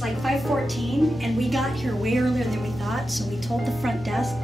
like 5:14, and we got here way earlier than we thought. So we told the front desk.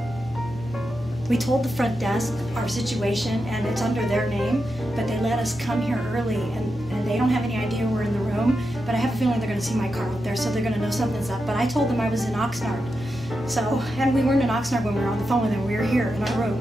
We told the front desk our situation, and it's under their name, but they let us come here early, and, and they don't have any idea we're in the room. But I have a feeling they're going to see my car up there, so they're going to know something's up. But I told them I was in Oxnard, so and we weren't in Oxnard when we were on the phone with them. We were here in our room,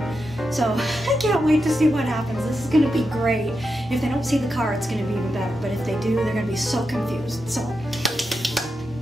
so I can't wait to see what happens. This is going to be great. If they don't see the car, it's going to be even better. But if they do, they're going to be so confused. So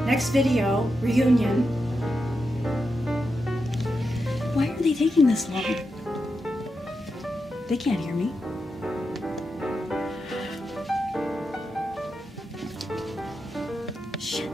next video reunion. Why are they taking this long? They can't hear me. Shit.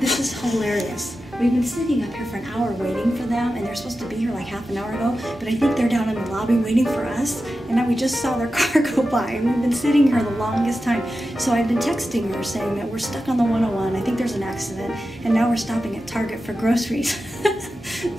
This is hilarious. We've been sitting up here for an hour waiting for them, and they're supposed to be here like half an hour ago, but I think they're down in the lobby waiting for us, and now we just saw their car go by, and we've been sitting here the longest time. So I've been texting her saying that we're stuck on the 101, I think there's an accident, and now we're stopping at Target for groceries.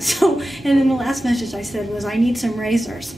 so, and then the last message I said was, I need some razors.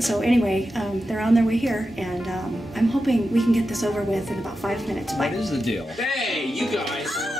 So anyway, um, they're on their way here, and um, I'm hoping we can get this over with in about five minutes. Bye. What is the deal? Hey, you guys.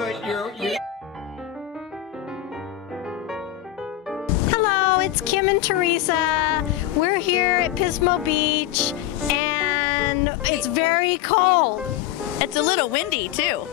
I knew. You're. Hello, it's Kim and Teresa. We're here at Pismo Beach and it's very cold. It's a little windy too.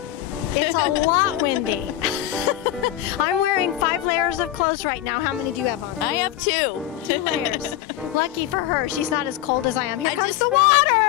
It's a lot windy. I'm wearing five layers of clothes right now. How many do you have on? I have two. Two layers. Lucky for her, she's not as cold as I am. Here I comes just- the water.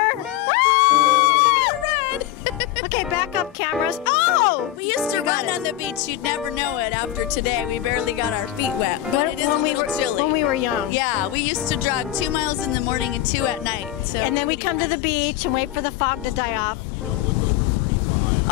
Okay, back up cameras. Oh! we used to run on the beach. You'd never know it. After today, we barely got our feet wet, but it is a when we were chilly. when we were young. yeah, we used to jog two miles in the morning and two at night. So And then we come to the beach and wait for the fog to die off.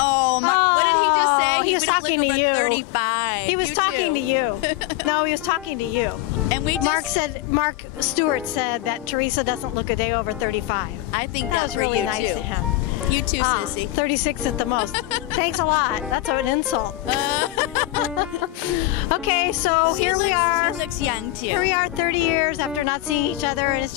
Oh, my, what did he just oh, say? Oh, he was talking to you. 35. He was You talking too. to you. No, he was talking to you. And we just, Mark said, Mark Stewart said that Teresa doesn't look a day over 35. I think That that's was really nice too. of him. You too, Ah, sissy. 36 at the most. Thanks a lot. That's an insult. okay, so She here we are. She looks young too. Here we are 30 years after not seeing each other, and it's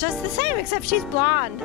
just the same, except she's blonde.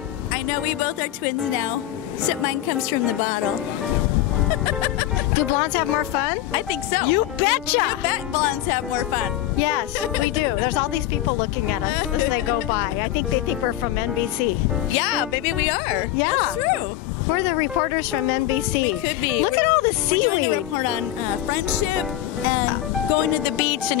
I know we both are twins now. Except mine comes from the bottle. Do blondes have more fun? I think so. You betcha! I bet blondes have more fun. Yes, we do. There's all these people looking at us as they go by. I think they think we're from NBC. Yeah, maybe we are. Yeah. That's true. We're the reporters from NBC. We Could be. Look We're- at all the seaweed. We're report on uh, friendship and going to the beach and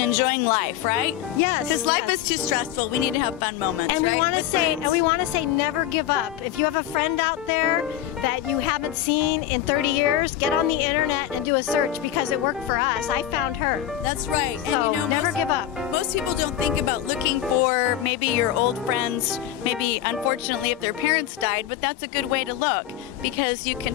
enjoying life, right? Yes. Because life yes. is too stressful. We need to have fun moments, And right? we want to say, friends. and we want to say, never give up. If you have a friend out there that you haven't seen in 30 years, get on the internet and do a search because it worked for us. I found her. That's right. So and you know, never most, give up. Most people don't think about looking for maybe your old friends, maybe unfortunately if their parents died, but that's a good way to look because you can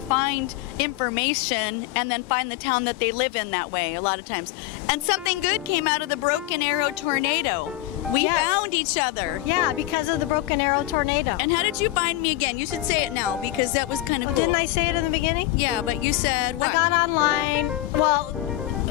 find information and then find the town that they live in that way a lot of times. And something good came out of the Broken Arrow tornado. We Yes. found each other. Yeah, because of the Broken Arrow tornado. And how did you find me again? You should say it now because that was kind of Oh, cool. didn't I say it in the beginning? Yeah, but you said what? I got online. Well,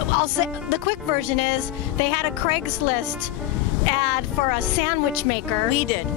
I'll say the quick version is they had a Craigslist ad for a sandwich maker. we did.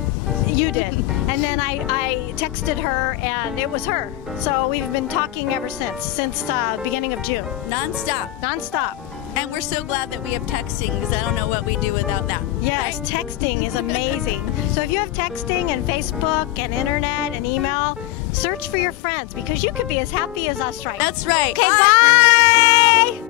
You did. and then I, I texted her, and it was her. So we've been talking ever since, since uh, beginning of June, Non-stop. nonstop. And we're so glad that we have texting because I don't know what we do without that. Yes, right? texting is amazing. so if you have texting and Facebook and internet and email, search for your friends because you could be as happy as us right now. That's right. Okay, bye. I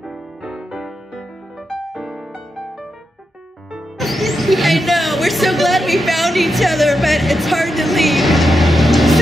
We're so glad we found each other, but it's hard to leave.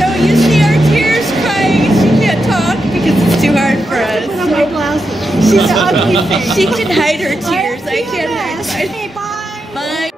So you see our tears crying. She can't talk because it's too hard for us. my glasses. She's ugly. She can hide her tears. I can't hide mine. Bye. Bye.